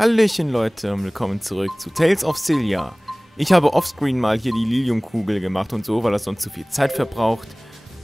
Hallöchen Leute und willkommen zurück zu Tales of Cilia. Ich habe offscreen mal hier die Liliumkugel gemacht und so, weil das sonst zu viel Zeit verbraucht.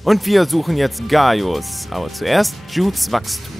Und wir suchen jetzt Gaius, aber zuerst Judes Wachstum.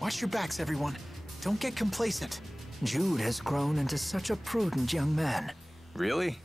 Watch your backs, everyone. Don't get complacent. Jude has grown into such a prudent young man. Really?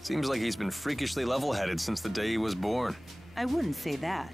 Seems like he's been freakishly level-headed since the day he was born. I wouldn't say that.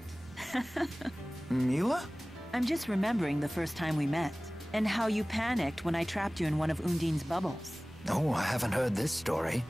Mila? I'm just remembering the first time we met, and how you panicked when I trapped you in one of Undine's bubbles. Oh, I haven't heard this story.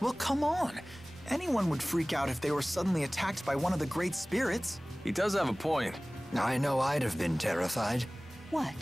Well, come on. Anyone would freak out if they were suddenly attacked by one of the great spirits. He does have a point. I know I'd have been terrified. What?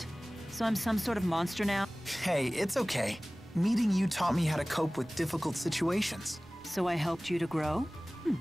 So I'm some sort of monster now? Hey, it's okay. Meeting you taught me how to cope with difficult situations. So I helped you to grow? Hmm.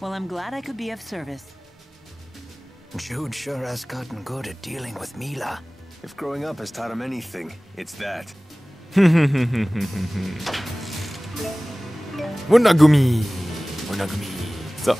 Well, I'm glad I could be of service. Jude sure has gotten good at dealing with Mila. If growing up has taught him anything, it's that. Wundergummi. Wundergummi. So.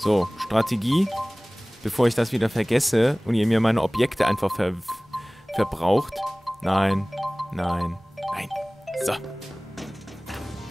So, Strategie. Bevor ich das wieder vergesse und ihr mir meine Objekte einfach ver verbraucht. Nein, nein, nein. So.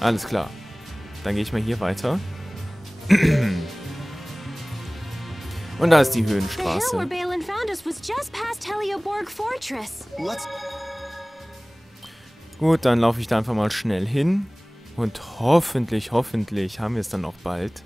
Alles klar. Dann gehe ich mal hier weiter. Und da ist die Höhenstraße. Gut, dann laufe ich da einfach mal schnell hin. Und hoffentlich, hoffentlich haben wir es dann auch bald.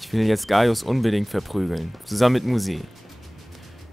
Ich will jetzt Gaius unbedingt verprügeln. Zusammen mit Musi.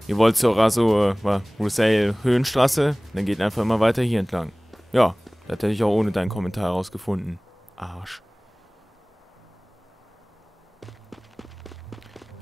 Ihr wollt zur Raso, äh, Rusail Höhenstraße? Dann geht einfach immer weiter hier entlang. Ja, das hätte ich auch ohne deinen Kommentar rausgefunden. Arsch.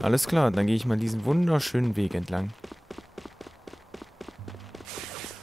Alles klar, dann gehe ich mal diesen wunderschönen Weg entlang.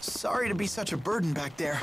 Sorry to be such a burden back there.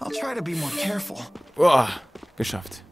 I'll try to be more careful. Boah, geschafft.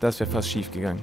Das wäre fast schief gegangen.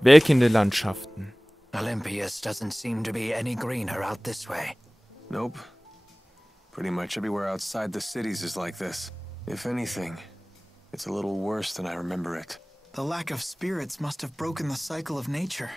Welkende Landschaften. Olympias doesn't seem to be any greener out this way. Nope. Pretty much everywhere outside the cities is like this. If anything, it's a little worse than I remember it. The lack of spirits must have broken the cycle of nature.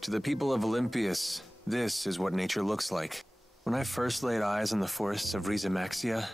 To the people of Olympias, this is what nature looks like. When I first laid eyes on the forests of Rizamaxia,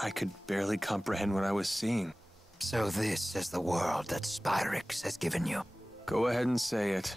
I could barely comprehend what I was seeing. So this is the world that Spyrix has given you. Go ahead and say it.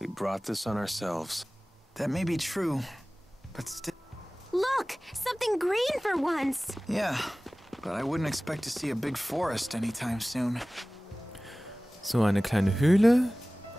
We brought this on ourselves. That may be true, but still... Look, something green for once. Yeah, but I wouldn't expect to see a big forest anytime soon. So, eine kleine Höhle.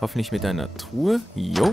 Hoffentlich mit einer Truhe. Jo.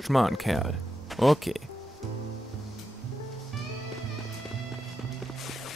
Schmarrnkerl. Okay.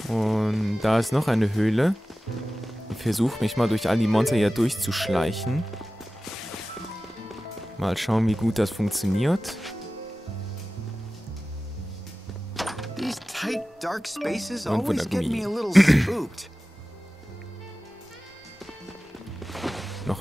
Und da ist noch eine Höhle. Ich versuche mich mal durch all die Monster hier durchzuschleichen. Mal schauen, wie gut das funktioniert. Und Wundergummi.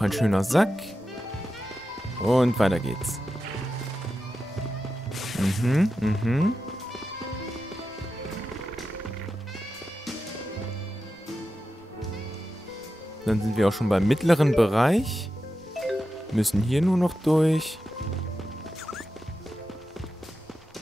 Ein schöner Sack. Und weiter geht's. Mhm, mhm. Dann sind wir auch schon beim mittleren Bereich. Müssen hier nur noch durch.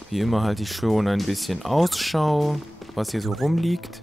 Wie immer halte ich schon ein bisschen Ausschau, was hier so rumliegt.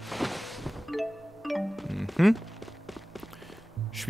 Mhm.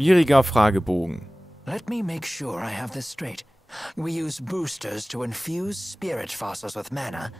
Schwieriger Fragebogen. Let me make sure I have this straight. We use boosters to infuse spirit fossils with mana,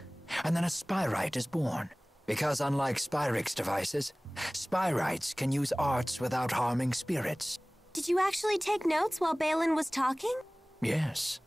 and then a spyrite is born. Because unlike Spyrix devices, spyrites can use arts without harming spirits. Did you actually take notes while Balin was talking? Yes,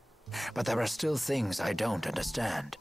but there are still things I don't understand.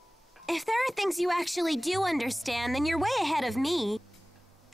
If there are things you actually do understand, then you're way ahead of me.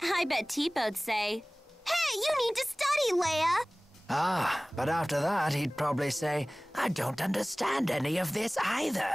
I bet Teepo'd say, Hey, you need to study, Leia! Ah, but after that, he'd probably say, I don't understand any of this either.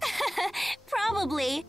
Probably.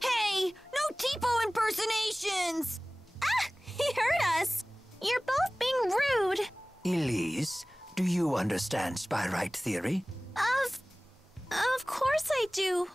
Hey, no Teepo impersonations! Ah, he heard us! You're both being rude. Elise, do you understand spyrite theory? Of... Of course I do.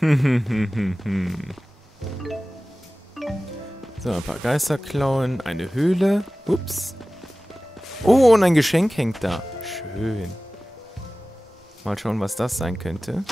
So, ein paar Geisterklauen, eine Höhle. Ups. Oh, und ein Geschenk hängt da. Schön. Mal schauen, was das sein könnte.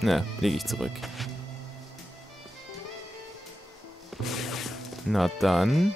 Na, lege ich zurück. Na dann.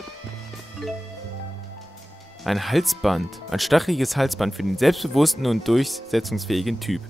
Ein Halsband. Ein stacheliges Halsband für den selbstbewussten und durchsetzungsfähigen Typ.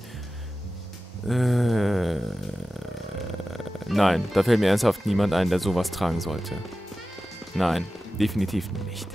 Äh, nein, da fällt mir ernsthaft niemand ein, der sowas tragen sollte. Nein, definitiv nicht.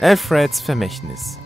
Alfreds Vermächtnis.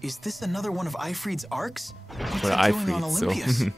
Is this another one of Ifrid's arcs? What's Oder it doing on Eifried, so. Olympus?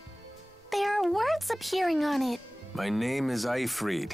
There are words appearing on it. My name is Ifrid.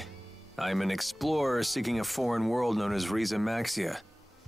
I'm an explorer seeking a foreign world known as Riza Maxia.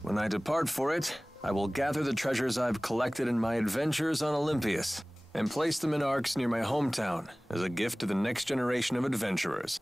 When I depart for it, I will gather the treasures I've collected in my adventures on Olympias and place them in arcs near my hometown as a gift to the next generation of adventurers.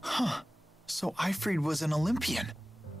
Huh. So Ifrid was an Olympian.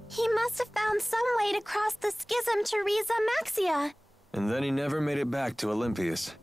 He must have found some way to cross the schism to Riza Maxia. And then he never made it back to Olympias.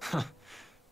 Huh.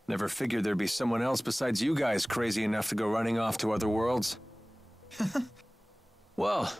Never figured there'd be someone else besides you guys crazy enough to go running off to other worlds. well,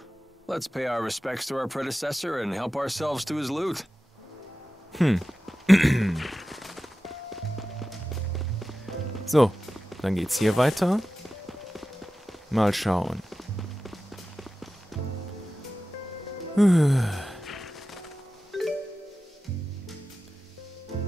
let's pay our respects to our predecessor and help ourselves to his loot. So, dann geht's hier weiter. Mal schauen.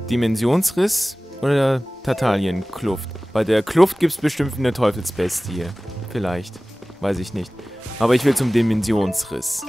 Dimensionsriss oder Tatalienkluft? Bei der Kluft gibt's bestimmt eine Teufelsbestie. Vielleicht. Weiß ich nicht. Aber ich will zum Dimensionsriss.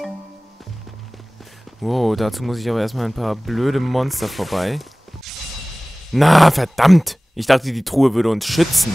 Wow, dazu muss ich aber erstmal ein paar blöde Monster vorbei. Na, verdammt! Ich dachte, die Truhe würde uns schützen.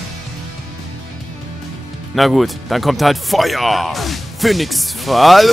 Na gut, dann kommt halt Feuer! Phönixfall!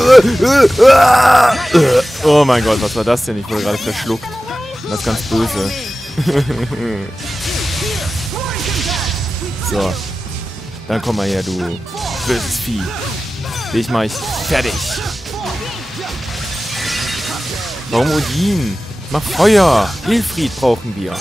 Oh mein Gott, was war das denn? Ich wurde gerade verschluckt. Das ist ganz böse. so. Dann komm mal her, du böses Vieh. Dich mach ich fertig. Warum Odin? Mach Feuer! Wilfried brauchen wir.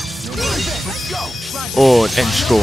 Und Endsturm.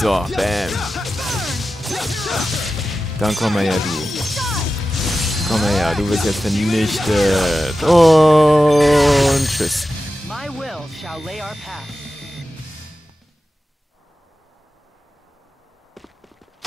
So, bam. Dann komm mal her, du. Komm mal her, du wirst jetzt vernichtet. Und tschüss.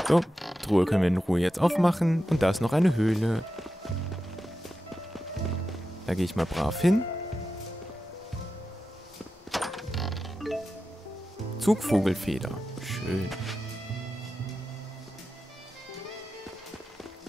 So, Truhe können wir in Ruhe jetzt aufmachen. Und da ist noch eine Höhle. Da gehe ich mal brav hin. Zugvogelfeder. Schön.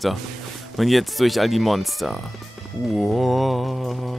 So. Und jetzt durch all die Monster. Wow.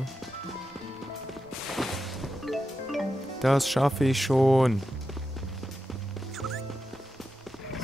Das schaffe ich schon.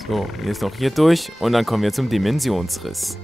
So, jetzt noch hier durch und dann kommen wir zum Dimensionsriss.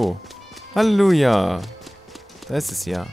So. Halleluja. Da ist es ja.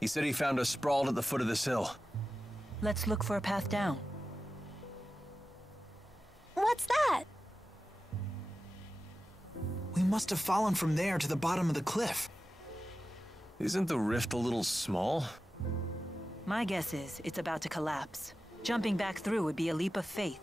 He said he found us sprawled at the foot of this hill. Let's look for a path down. Must have fallen from there to the bottom of the cliff. Isn't the rift a little small? My guess is it's about to collapse. Jumping back through would be a leap of faith.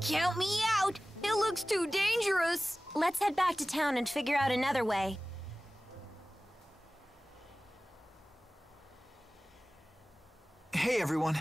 Count me out! It looks too dangerous! Let's head back to town and figure out another way. Hey, everyone.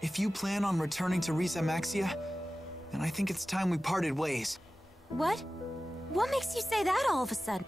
If you plan on returning to Riza Maxia, then I think it's time we parted ways. What? What makes you say that all of a sudden?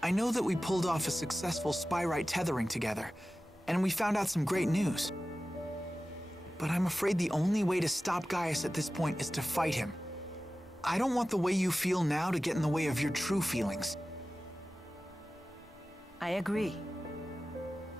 I know that we pulled off a successful Spyrite tethering together, and we found out some great news. But I'm afraid the only way to stop Gaius at this point is to fight him. I don't want the way you feel now to get in the way of your true feelings. I agree.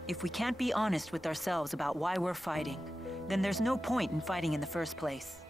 If we can't be honest with ourselves about why we're fighting, then there's no point in fighting in the first place.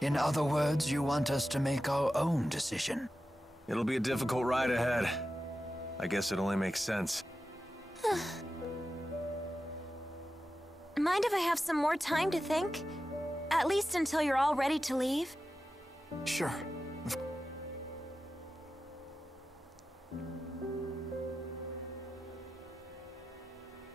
In other words, you want us to make our own decision. It'll be a difficult ride ahead. I guess it only makes sense. mind if I have some more time to think? At least until you're all ready to leave? Sure.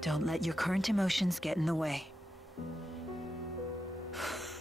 Don't let your current emotions get in the way.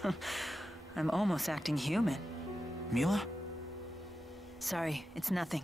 I'm almost acting human. Mila? Sorry, it's nothing.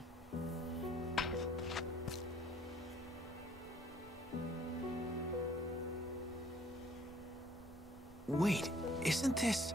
Wait, isn't this...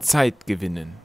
Zeit gewinnen.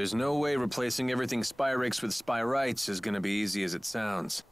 There's no way replacing everything Spyrix with Spyrites is gonna be easy as it sounds.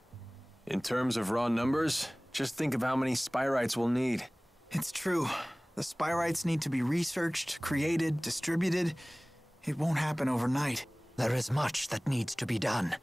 In terms of raw numbers, just think of how many Spyrites we'll need. It's true. The Spyrites need to be researched, created, distributed. It won't happen overnight. There is much that needs to be done.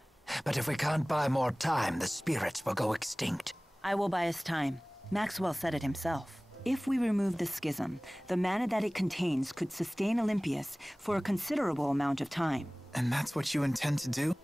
But if we can't buy more time, the spirits will go extinct. I will buy us time. Maxwell said it himself. If we remove the schism, the mana that it contains could sustain Olympius for a considerable amount of time. And that's what you intend to do?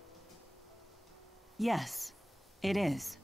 Yes, it is.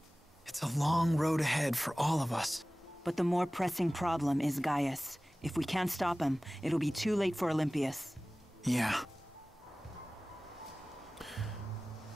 It's a long road ahead for all of us. But the more pressing problem is Gaius. If we can't stop him, it'll be too late for Olympius. Yeah.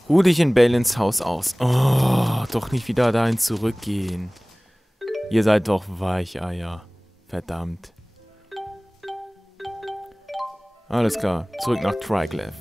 Ruh dich in Balins Haus aus. Oh, doch nicht wieder dahin zurückgehen. Ihr seid doch Weicheier. Verdammt. Alles klar, zurück nach Triglav.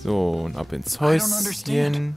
So, und ab ins Häuschen.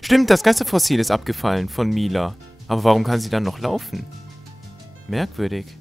Stimmt, das Geisterfossil ist abgefallen von Mila. Aber warum kann sie dann noch laufen? Merkwürdig.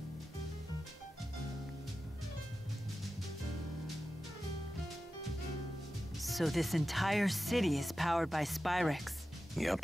So this entire city is powered by Spyrix. Yep.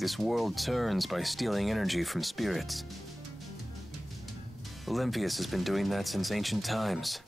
This world turns by stealing energy from spirits. Olympias has been doing that since ancient times.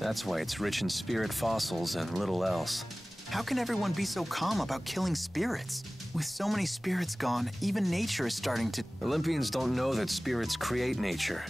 That's why it's rich in spirit fossils and little else. How can everyone be so calm about killing spirits? With so many spirits gone, even nature is starting to... Olympians don't know that spirits create nature,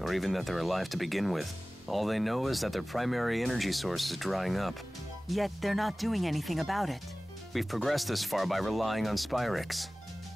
or even that they're alive to begin with. All they know is that their primary energy source is drying up. Yet they're not doing anything about it. We've progressed this far by relying on Spyrix.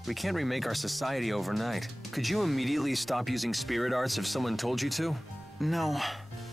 We can't remake our society overnight. Could you immediately stop using spirit arts if someone told you to? No,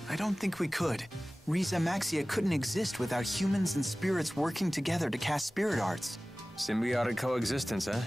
I don't think we could. Riza Maxia couldn't exist without humans and spirits working together to cast spirit arts. Symbiotic coexistence, eh?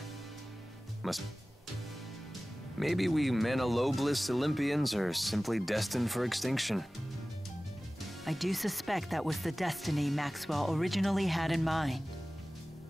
Must. Maybe we Manalobless Olympians are simply destined for extinction. I do suspect that was the destiny Maxwell originally had in mind.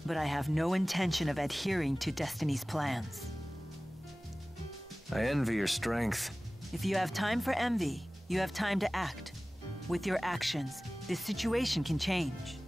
But I have no intention of adhering to Destiny's plans. I envy your strength. If you have time for envy, you have time to act. With your actions, this situation can change.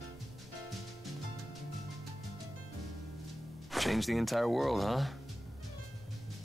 Change the entire world, huh?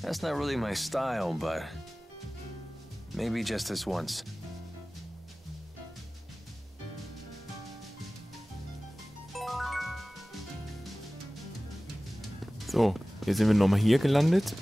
That's not really my style, but. Maybe just this once. So, hier sind wir nochmal hier gelandet.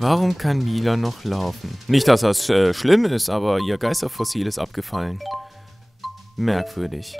Warum kann Mila noch laufen? Nicht, dass das äh, schlimm ist, aber ihr Geisterfossil ist abgefallen. Merkwürdig.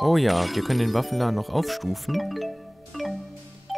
Oh ja, wir können den Waffenladen noch aufstufen.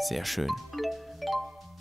Sehr schön.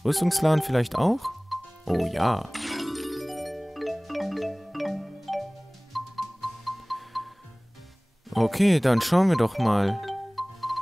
Rüstungsladen vielleicht auch? Oh ja. Okay, dann schauen wir doch mal,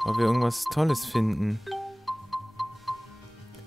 ob wir irgendwas Tolles finden.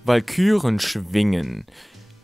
Walküren schwingen.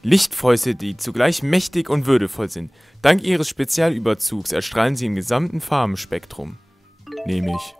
Lichtfäuste, die zugleich mächtig und würdevoll sind. Dank ihres Spezialüberzugs erstrahlen sie im gesamten Farbenspektrum. Nehme ich.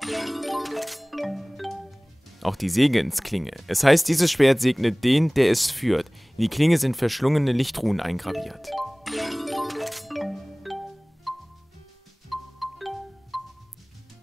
Auch die Säge ins Klinge. Es heißt, dieses Schwert segnet den, der es führt. In die Klinge sind verschlungene Lichtruhen eingraviert.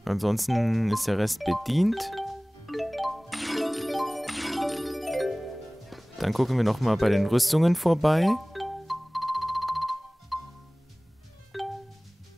Ansonsten ist der Rest bedient. Dann gucken wir nochmal bei den Rüstungen vorbei.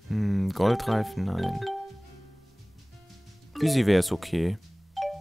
Hm, Goldreifen, nein. Für sie wäre es okay.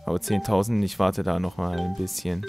Aber 10.000, ich warte da nochmal ein bisschen.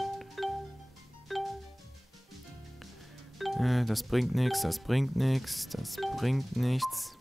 Äh, das bringt nichts, das bringt nichts, das bringt nichts.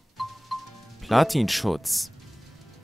Platinschutz.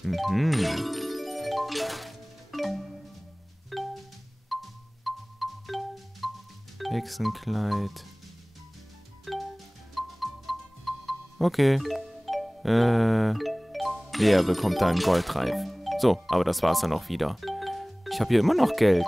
Mhm. Hexenkleid. Okay. Äh. Wer bekommt da einen Goldreif? So, aber das war's dann auch wieder. Ich habe hier immer noch Geld.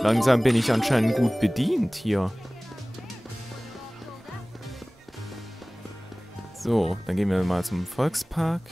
Langsam bin ich anscheinend gut bedient hier. So, dann gehen wir mal zum Volkspark.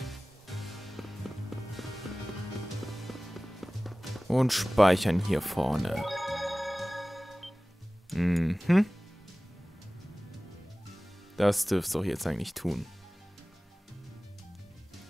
Und speichern hier vorne. Mhm. Das dürfst du doch jetzt eigentlich tun.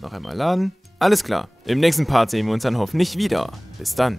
Noch einmal laden. Alles klar. Im nächsten Part sehen wir uns dann hoffentlich wieder. Bis dann.